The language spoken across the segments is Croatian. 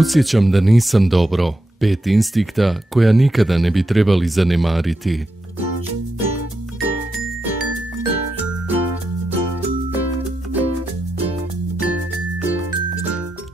Osjećam da nisam dobro. Pet instikta koja nikada ne bi trebali zanemariti.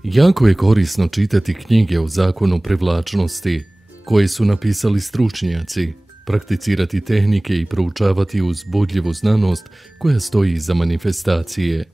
Jako je korisno čitati knjige o zakonu privlačnosti koje su napisali stručnjaci, prakticirati tehnike i proučavati uzbudljivu znanost koja stoji iza manifestacije.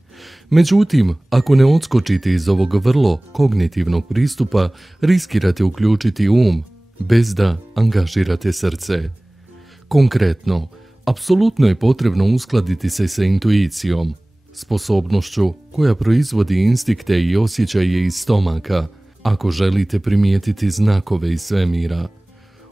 Međutim, ako ne odskočite iz ovog vrlo kognitivnog pristupa, riskirate uključiti um bez da angažirate srce. Konkretno, apsolutno je potrebno uskladiti se sa intuicijom, sposobnošću koja proizvodi instikte i osjećaje iz stomaka, ako želite primijetiti znakove iz svemira.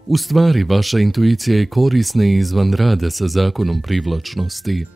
U stvari, vaša intuicija je korisna i izvan rada sa zakonom privlačnosti.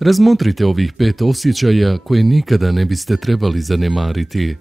Razmotrite ovih pet osjećaja koje nikada ne biste trebali zanemariti.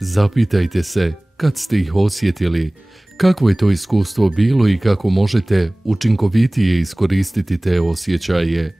Zapitajte se kad ste ih osjetili, kakvo je to iskustvo bilo i kako možete učinkovitije iskoristiti te osjećaje.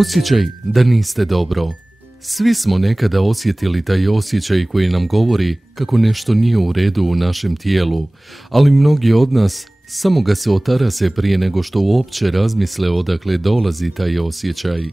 Osjećaj da niste dobro. Svi smo nekada osjetili taj osjećaj koji nam govori kako nešto nije u redu u našem tijelu, ali mnogi od nas samo ga se otarase prije nego što uopće razmisle odakle dolazi taj osjećaj.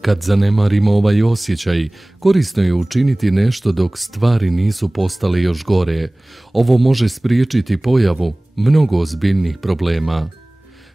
Kad zanemarimo ovaj osjećaj, korisno je učiniti nešto dok stvari nisu postale još gore. Ovo može spriječiti pojavu mnogo ozbiljnih problema.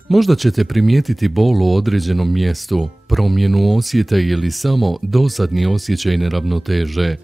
Možda ćete primijetiti bol u određenom mjestu, promjenu osjeta ili samo dosadni osjećaj neravnoteže.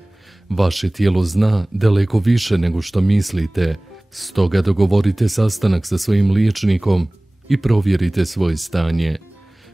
Vaše tijelo zna daleko više nego što mislite, stoga dogovorite sastanak sa svojim liječnikom i provjerite svoje stanje.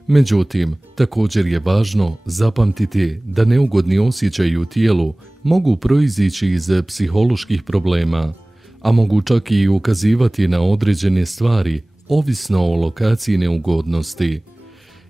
Međutim, također je važno zapamtiti da neugodni osjećaji u tijelu mogu proizići iz psiholoških problema, a mogu čak i ukazivati na određene stvari ovisno o lokaciji neugodnosti.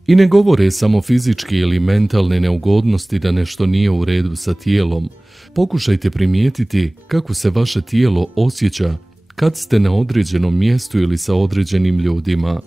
I ne govore samo fizički ili mentalne neugodnosti da nešto nije u redu sa tijelom. Pokušajte primijetiti kako se vaše tijelo osjeća kad ste na određenom mjestu ili sa određenim ljudima.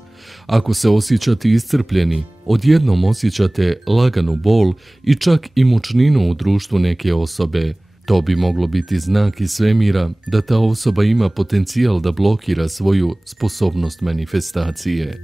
Ako se osjećate iscrpljeni, odjednom osjećate laganu bol i čak i mučninu u društvu neke osobe. To bi moglo biti znak iz svemira da ta osoba ima potencijal da blokira svoju sposobnost manifestacije.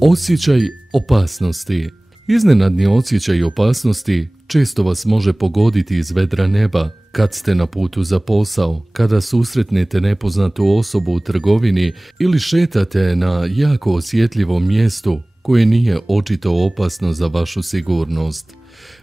Osjećaj opasnosti Iznenadni osjećaj opasnosti često vas može pogoditi iz vedra neba kad ste na putu za posao, kada susretnete nepoznatu osobu u trgovini ili šetate na jako osjetljivom mjestu koje nije očito opasno za vašu sigurnost.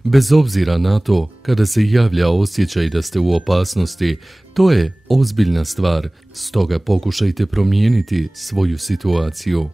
Bez obzira na to, kada se javlja osjećaj da ste u opasnosti, to je ozbiljna stvar, stoga pokušajte promijeniti svoju situaciju.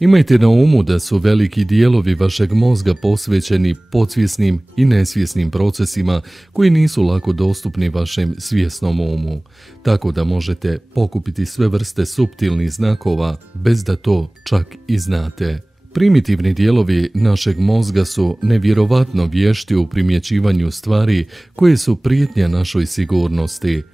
Imajte na umu da su veliki dijelovi vašeg mozga posvećeni podsvjesnim i nesvjesnim procesima koji nisu lako dostupni vašem svjesnom umu, tako da možete pokupiti sve vrste suptilnih znakova bez da to čak i znate. Primitivni dijelovi našeg mozga su nevjerovatno vješti u primjećivanju stvari koje su prijetnja našoj sigurnosti.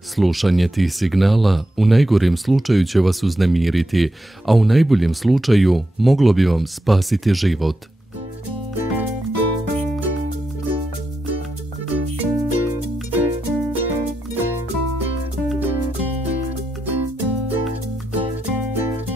Slušanje tih signala u najgorem slučaju će vas uznemiriti, a u najboljem slučaju moglo bi vam spasiti život.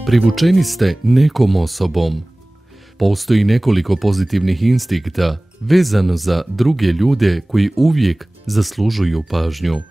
Privučeni ste nekom osobom, Postoji nekoliko pozitivnih instikta vezano za druge ljude koji uvijek zaslužuju pažnju.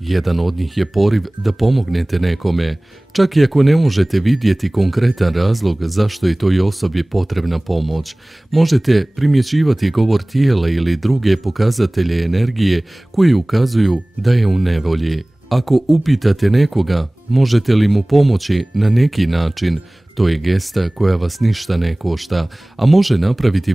Jedan od njih je poriv da pomognete nekome, čak i ako ne možete vidjeti konkretan razlog zašto je toj osobi potrebna pomoć. Možete primjećivati govor tijela ili druge pokazatelje energije koji ukazuju da je u nevolji. Ako upitate nekoga možete li mu pomoći na neki način, to je gesta koja vas ništa ne košta, a može napraviti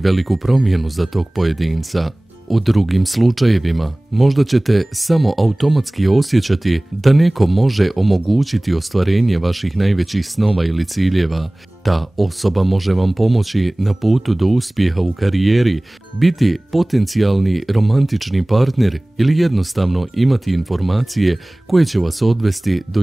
veliku promjenu za tog pojedinca. U drugim slučajevima možda ćete samo automatski osjećati da neko može omogućiti ostvarenje vaših najvećih snova ili ciljeva Ta osoba može vam pomoći na putu do uspjeha u karijeri, biti potencijalni romantični partner ili jednostavno imati informacije koje će vas odvesti do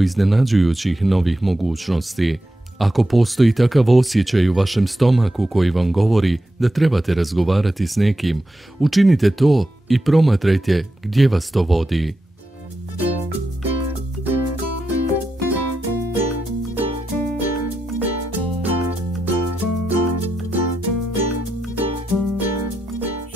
iznenađujućih novih mogućnosti. Ako postoji takav osjećaj u vašem stomaku koji vam govori da trebate razgovarati s nekim, učinite to i promatrajte gdje vas to vodi.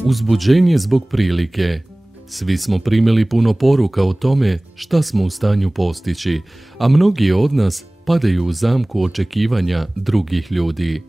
Uzbuđenje zbog prilike. Svi smo primili puno poruka o tome šta smo u stanju postići, a mnogi od nas padaju u zamku očekivanja drugih ljudi.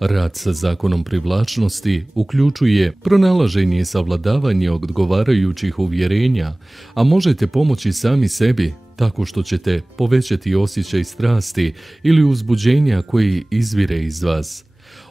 Rad sa zakonom privlačnosti uključuje pronalaženje i savladavanje odgovarajućih uvjerenja, a možete pomoći sami sebi tako što ćete povećati osjećaj strasti ili uzbuđenja koji izvire iz vas.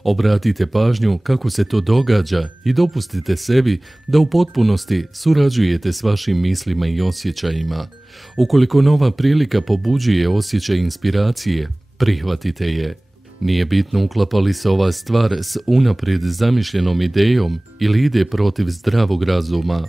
Obratite pažnju kako se to događa i dopustite sebi da u potpunosti surađujete s vašim mislima i osjećajima. Ukoliko nova prilika pobuđuje osjećaj inspiracije, prihvatite je. Nije bitno uklapali se ova stvar s unaprijed zamišljenom idejom ili ide protiv zdravog razuma.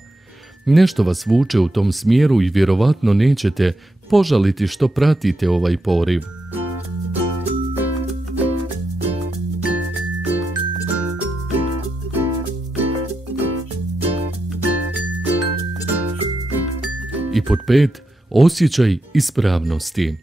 Nešto vas vuče u tom smjeru i vjerovatno nećete požaliti što pratite ovaj poriv. I pod pet, osjećaj ispravnosti.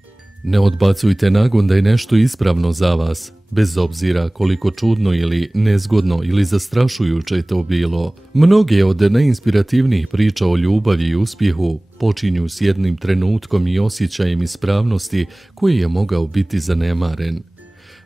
Ne odbacujte nagon da je nešto ispravno za vas, bez obzira koliko čudno ili nezgodno ili zastrašujuće je to bilo. Mnoge od neinspirativnijih priča o ljubavi i uspjehu počinju s jednim trenutkom i osjećajem ispravnosti koji je mogao biti zanemaren.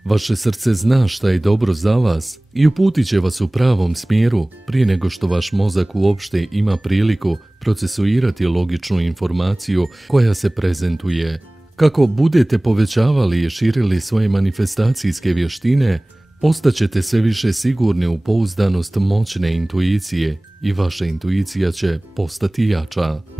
Vaše srce zna šta je dobro za vas i uputit će vas u pravom smjeru prije nego što vaš mozak uopšte ima priliku procesuirati logičnu informaciju koja se prezentuje. Kako budete povećavali i širili svoje manifestacijske vještine, postaćete sve više sigurni u pouzdanost moćne intuicije i vaša intuicija će postati jača.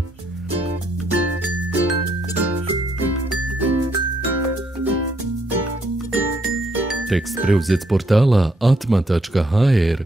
Tekst preuzet s portala atma.hr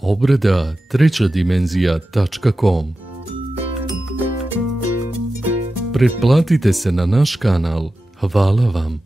Obrada treća dimenzija.com Pretplatite se na naš kanal. Hvala vam.